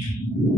change. Mm-hmm.